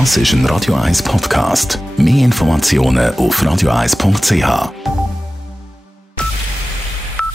Das ist ein Radio 1 Podcast. Mehr Informationen auf radio1.ch.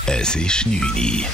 Es ist 9 Uhr.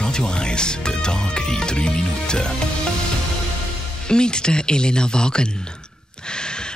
Radio 1, der Tag in 3 Minuten. Mit der Elena Wagen.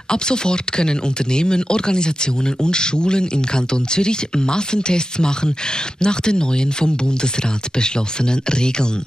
Ab sofort können Unternehmen, Organisationen und Schulen im Kanton Zürich Massentests machen nach den neuen vom Bundesrat beschlossenen Regeln.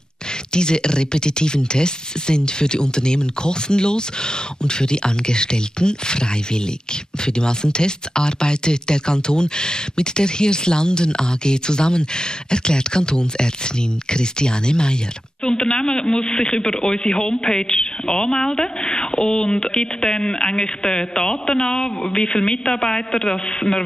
Diese repetitiven Tests sind für die Unternehmen kostenlos und für die Angestellten freiwillig. Für die Massentests arbeitet der Kanton mit der Hirslanden AG zusammen, erklärt Kantonsärztin Christiane Meyer. Das Unternehmen muss sich über unsere Homepage anmelden und gibt dann eigentlich die Daten an, wie viele Mitarbeiter das man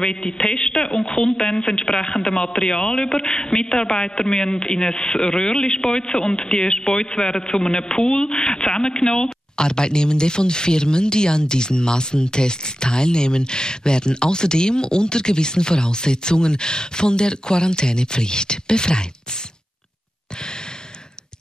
testen und kommt dann das entsprechende Material über. Die Mitarbeiter müssen in ein Röhrchen speuzen und die Speuze werden zu einem Pool zusammengenommen. Arbeitnehmende von Firmen, die an diesen Massentests teilnehmen, werden außerdem unter gewissen Voraussetzungen von der Quarantänepflicht befreit.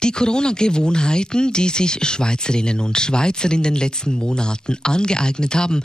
Die Corona-Gewohnheiten, die sich Schweizerinnen und Schweizer in den letzten Monaten angeeignet haben,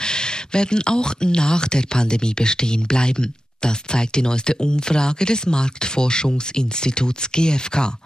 werden auch nach der Pandemie bestehen bleiben. Das zeigt die neueste Umfrage des Marktforschungsinstituts GfK.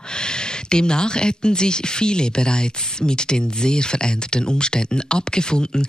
Demnach hätten sich viele bereits mit den sehr veränderten Umständen abgefunden,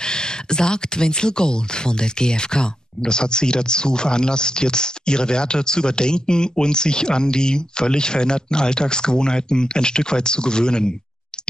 sagt Wenzel Gold von der GfK. Das hat sie dazu veranlasst, jetzt ihre Werte zu überdenken und sich an die völlig veränderten Alltagsgewohnheiten ein Stück weit zu gewöhnen.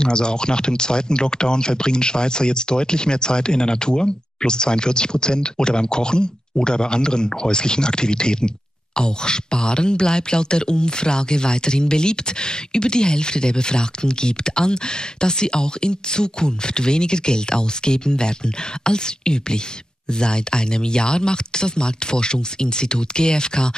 Also auch nach dem zweiten Lockdown verbringen Schweizer jetzt deutlich mehr Zeit in der Natur, plus 42 Prozent, oder beim Kochen oder bei anderen häuslichen Aktivitäten. Auch Sparen bleibt laut der Umfrage weiterhin beliebt. Über die Hälfte der Befragten gibt an, dass sie auch in Zukunft weniger Geld ausgeben werden als üblich. Seit einem Jahr macht das Marktforschungsinstitut GfK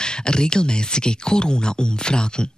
regelmäßige Corona-Umfragen.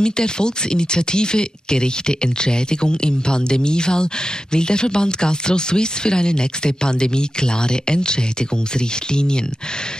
Mit der Volksinitiative Gerechte Entschädigung im Pandemiefall will der Verband Gastro Suisse für eine nächste Pandemie klare Entschädigungsrichtlinien.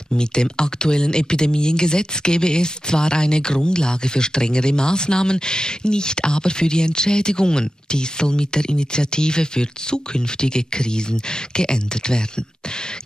Mit dem aktuellen Epidemiengesetz gäbe es zwar eine Grundlage für strengere Maßnahmen, nicht aber für die Entschädigungen. Dies soll mit der Initiative für zukünftige Krisen geändert werden.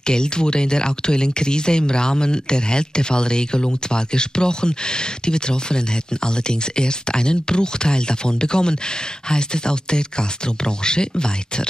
Geld wurde in der aktuellen Krise im Rahmen der Härtefallregelung zwar gesprochen, die Betroffenen hätten allerdings erst einen Bruchteil davon bekommen, heißt es aus der Gastrobranche weiter.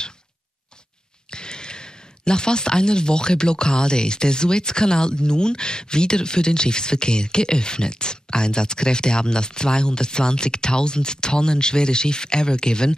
Nach fast einer Woche Blockade ist der Suezkanal nun wieder für den Schiffsverkehr geöffnet. Einsatzkräfte haben das 220.000 Tonnen schwere Schiff Evergiven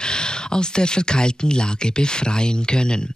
aus der verkeilten Lage befreien können.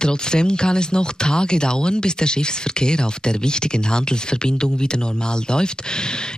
Trotzdem kann es noch Tage dauern, bis der Schiffsverkehr auf der wichtigen Handelsverbindung wieder normal läuft.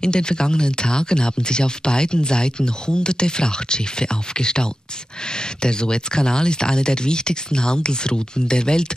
In den vergangenen Tagen haben sich auf beiden Seiten hunderte Frachtschiffe aufgestaut. Der Suezkanal ist eine der wichtigsten Handelsrouten der Welt.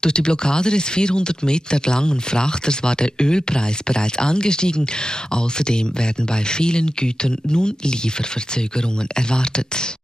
Durch die Blockade des 400 Meter langen Frachters war der Ölpreis bereits angestiegen. Außerdem werden bei vielen Gütern nun Lieferverzögerungen erwartet.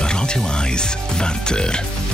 Radio 1 Wetter.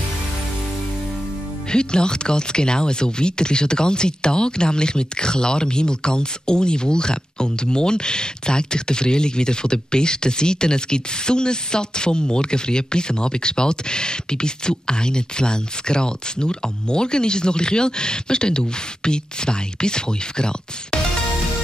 Heute Nacht geht es genau so weiter wie schon den ganzen Tag, nämlich mit klarem Himmel, ganz ohne Wolken. Und morgen zeigt sich der Frühling wieder von der besten Seite. Es gibt Sonnensatt vom Morgen früh bis am Abend spät bei bis zu 21 Grad. Nur am Morgen ist es noch ein kühl. Wir stehen auf bei 2 bis 5 Grad.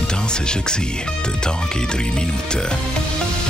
Das war der Tag in 3 Minuten.